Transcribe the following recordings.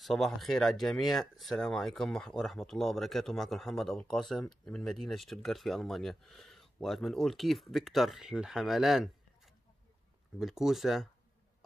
صباح الخير على الجميع. السلام عليكم ورحمة الله وبركاته. معكم محمد أبو القاسم من مدينة شتوتغارت في ألمانيا. وقت بنقول كيف بكتر الحملان بالكوسة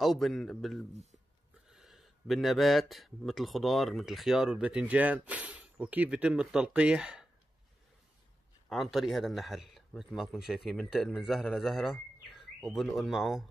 أو بال... بال... بالنبات مثل الخضار مثل الخيار والباذنجان وكيف بيتم التلقيح عن طريق هذا النحل. مثل ما أنتم شايفين بنتقل من زهرة لزهرة وبنقل معه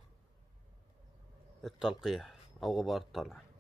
التلقيح أو غبار الطلع.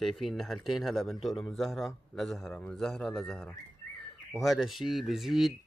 شايفين نحلتين هلا بنتقلوا من زهرة لزهرة من زهرة لزهرة. وهذا الشيء بزيد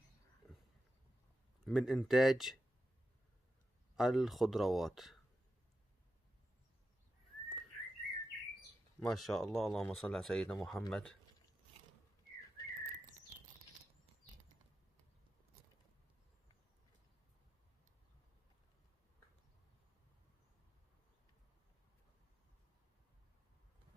من إنتاج الخضروات. ما شاء الله اللهم صل على سيدنا محمد.